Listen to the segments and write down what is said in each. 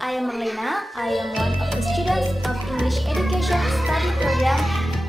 I am Marlena. I am one of the students of English Education Study Program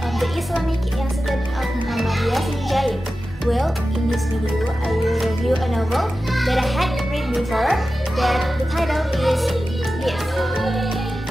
of the Islamic Institute of Muhammadiyah Sinjai. Well, in this video, I will review a novel that I had read before that the title is this.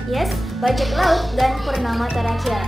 Yes, Bajak Laut dan Purnama Terakhir.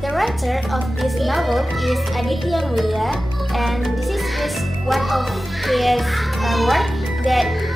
The writer of this novel is Aditya Mulia and this is his, one of his uh, work that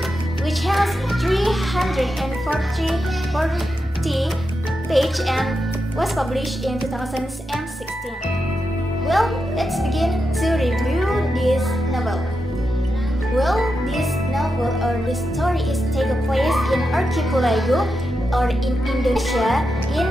which has 340 pages and was published in 2016. Well, let's begin to review this novel. Well, this novel or this story is take place in archipelago or in Indonesia in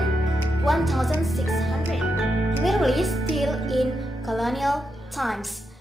1600, literally still in colonial times.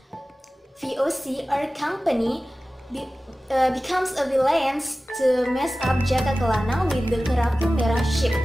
VOC or company be, uh, becomes a villain to mess up Jaka Kelana with the Kerapu Merah ship.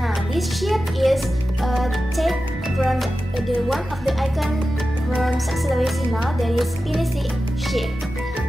Nah, this ship is uh, take from the one of the icon from Sulawesi now that is Pinisi ship.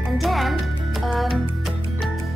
And then um,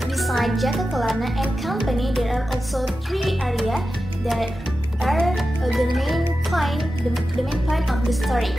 beside Jaka Kelana and company there are also three area that are uh, the main point the, the main point of the story.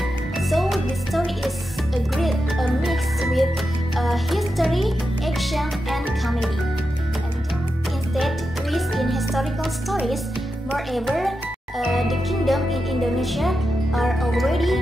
So the story is a great a mix with uh, history, action, and comedy. And instead, twist in historical stories. Moreover, uh, the kingdom in Indonesia are already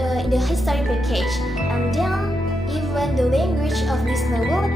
uh, in the history package. And then, even the language of this novel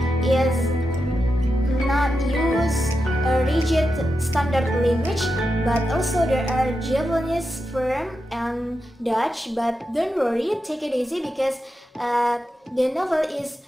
standard language, but also there are Japanese firm and Dutch. But don't worry, take it easy because uh, the novel is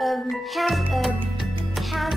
um, have uh, has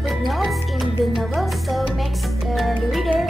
footnotes in the novel, so makes uh, the reader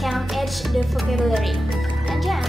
can edge the vocabulary. And then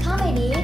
comedy,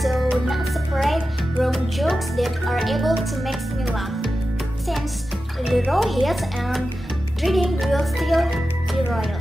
so not separate wrong jokes that are able to make me laugh. Since the raw hits and reading will still be royal.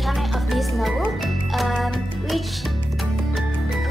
Coming of this novel, um, which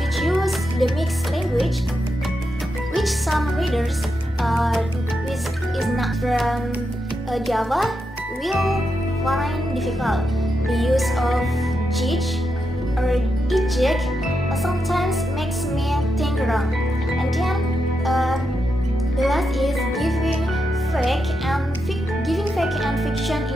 which use the mixed language, which some readers uh, which is not from uh, Java will find difficult. The use of jich or dijik sometimes makes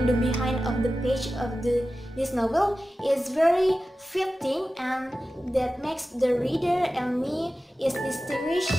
in the behind of the page of the this novel is very fitting and that makes the reader and me is distinguished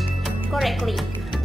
correctly.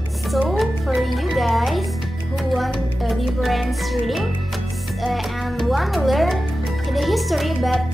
So for you guys who want a different reading uh, and want to learn the history but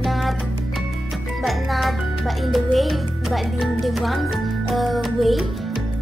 not but not but in the way but in the one uh, way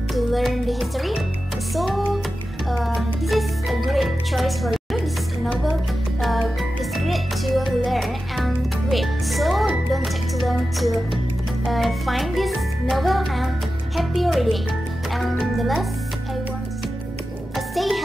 to learn the history so uh, this is a great choice for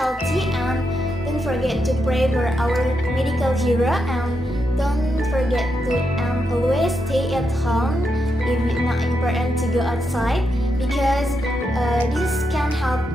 healthy and don't forget to pray for our medical hero and don't forget to um, always stay at home if it's not important to go outside because uh, this can help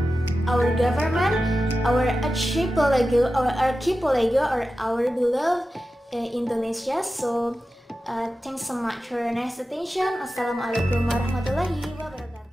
our government, our archipelago, our archipelago, or our beloved uh, Indonesia. So, uh, thanks so much for your nice attention. Assalamualaikum warahmatullahi